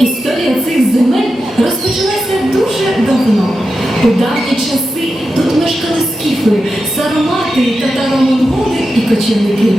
Історія цих земель розпочалася дуже давно. У давні часи тут мешкали скіфи, саромати, татаро-монголи і кочівники.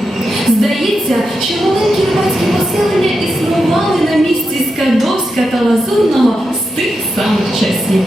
Здається, що маленькі рибацькі поселення існували на місці Скадовська та Лазурного з тих самих часів.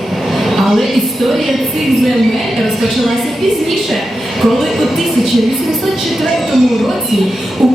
Але історія цих земель розпочалася пізніше, коли у 1804 році у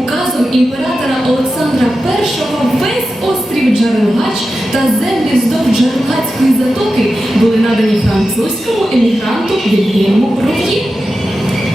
імператора Олександра І весь острів Джарелгач та землі вздовж Джарелгацької затоки були надані французькому емігранту Вільгельму Руї.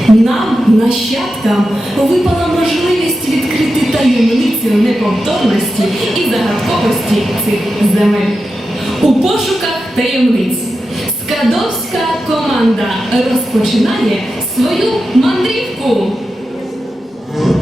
Нам, нащадкам, випала можливість відкрити таємницю неповторності і загадковості цих земель. У пошуках таємниць Скадовська команда розпочинає свою мандрівку.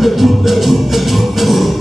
the truth, the truth, the truth, the truth.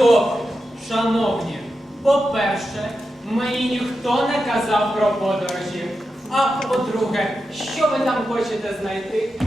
Стоп! Шановні, по-перше, мені ніхто не казав про подорожі. А по-друге, що ви там хочете знайти?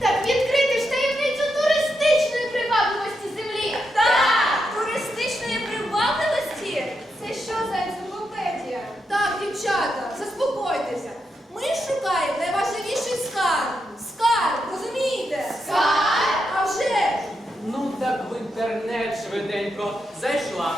Так відкрити ж таємницю туристичної привабливості землі. Так, туристичної привабливості. Це що за енциклопедія? Так, дівчата, заспокойтеся. Ми шукаємо найважливіший скарб. Скарб, розумієте? Скарб? А вже ж. Ну так в інтернет швиденько зайшла.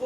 В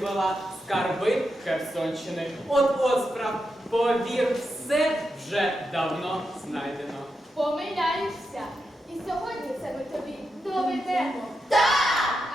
пошуці скарби Херсонщини. От осправ. Повір, все вже давно знайдено. Помиляєшся. І сьогодні це ми тобі доведемо. Так!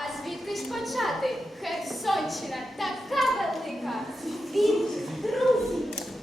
А звідки ж почати? Херсонщина така велика. Він, друзі.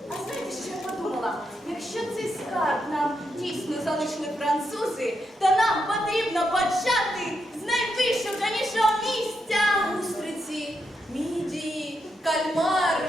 А знаєте, що я подумала? Якщо цей скарб нам дійсно залишили французи, то нам потрібно почати з найвишуканішого місця. Устриці, мідії, кальмари.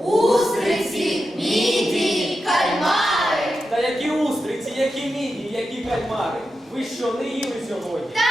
Устриці, мідії, кальмари. Та які устриці, які міді, які кальмари. Ви що, не їли сьогодні? Та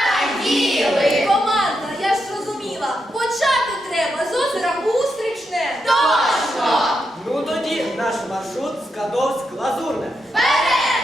Команда, я ж зрозуміла. Почати треба з озера Устричне. Точно! Ну тоді наш маршрут Скадовськ Лазурне. Вперед!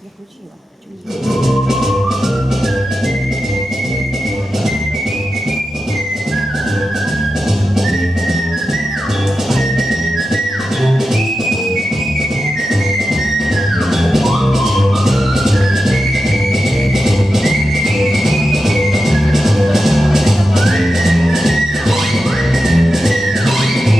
Приїхали!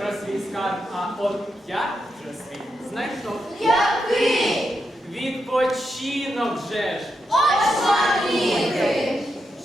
Про свій скарб, а от я вже свій знайшов. Який? Відпочинок же ж! Очманіти!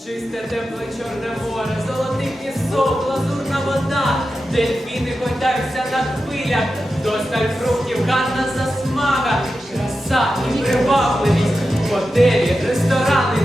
Чисте тепле чорне море, золотий пісок, лазурна вода, дельфіни гойдаються на хвилях, досталь фруктів, гарна засмага, краса і привабливість, готелі, ресторани,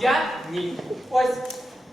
я ні. Ось,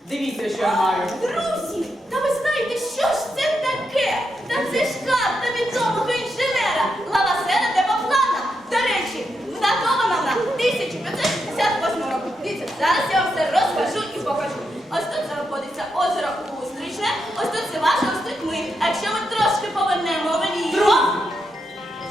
дивіться, що я маю. Друзі, та ви знаєте, що ж це таке? Та це ж карта відомого інженера Лавасера Демоплана. До речі, датована на 1568 року. Дивіться, зараз я вам все розкажу і покажу. Ось тут знаходиться озеро Устричне, ось тут це ваше, ось тут ми. А якщо ми трошки повернемо Друзі,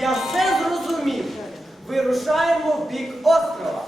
Я все зрозумів. Вирушаємо в бік острова.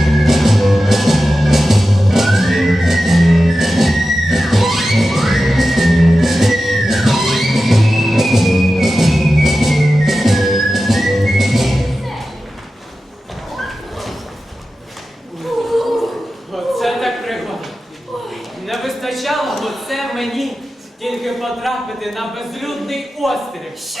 все мені тільки потрапити на безлюдний острів. Що?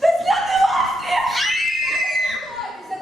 Безлюдний острів?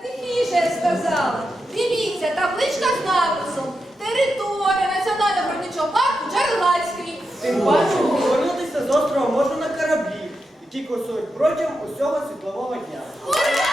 Тихіше, я сказала. Дивіться, табличка з написом. Територія Національного гранічного парку Джерелацький. Тим паче повернутися з острова можна на кораблі, які курсують протягом усього світлового дня. Ура!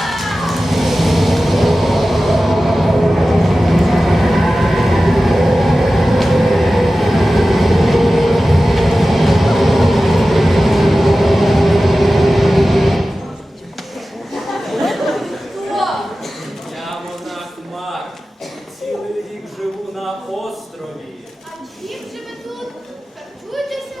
На острові. А чим же ви тут? Харчуєтеся?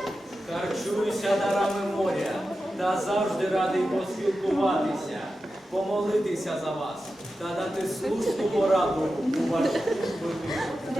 Харчуюся дарами моря та завжди радий поспілкуватися, помолитися за вас та дати слушну пораду у вашому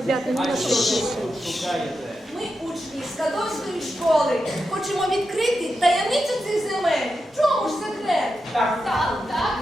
житті. А що ви тут шукаєте? Ми учні з Кадовської школи. Хочемо відкрити таємницю цих земель. Чому ж секрет? Так, Так, так.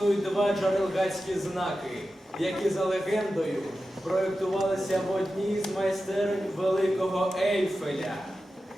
Існують два джарелгацькі знаки, які за легендою проєктувалися в одній з майстерень Великого Ейфеля.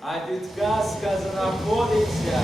А підказка знаходиться.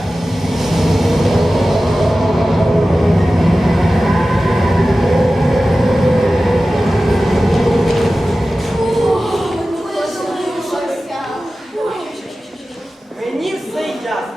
мені все ясно.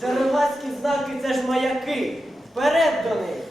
Джерелацькі знаки це ж маяки. Вперед до них!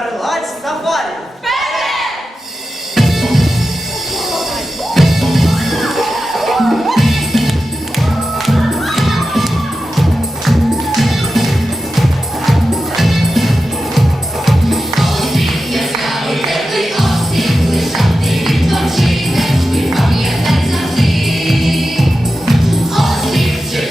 Маршрут Джарелач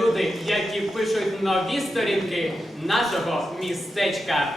люди, які пишуть нові сторінки нашого містечка.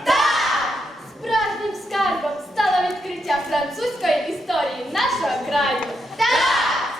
Справжнім скарбом стало відкриття французької історії нашого краю. Так!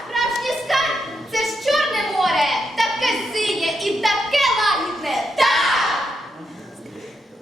Справжній скарб це ж Чорне море, таке синє і таке лагідне. Так!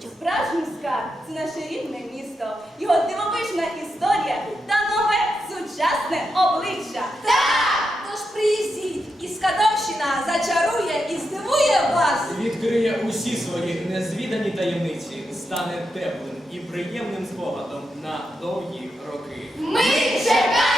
Справжній скарб це наше рідне місто, його дивовижна історія та нове сучасне обличчя. Так! Тож приїздіть, і Скадовщина зачарує і здивує вас! Відкриє усі свої незвідані таємниці, стане теплим і приємним спогадом на довгі роки. Ми чекаємо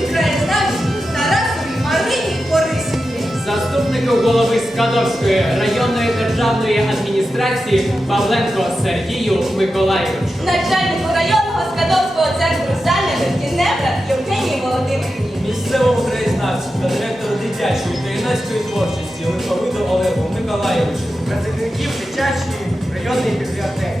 Сергію Миколаєвичу. Начальнику районного Скадовського центру зайнятості Невра Євгенії Володимирівні. Місцевому краєзнавцю та директору дитячої та юнацької творчості Лиховиду Олегу Миколаєвичу. Працівників дитячої районної бібліотеки.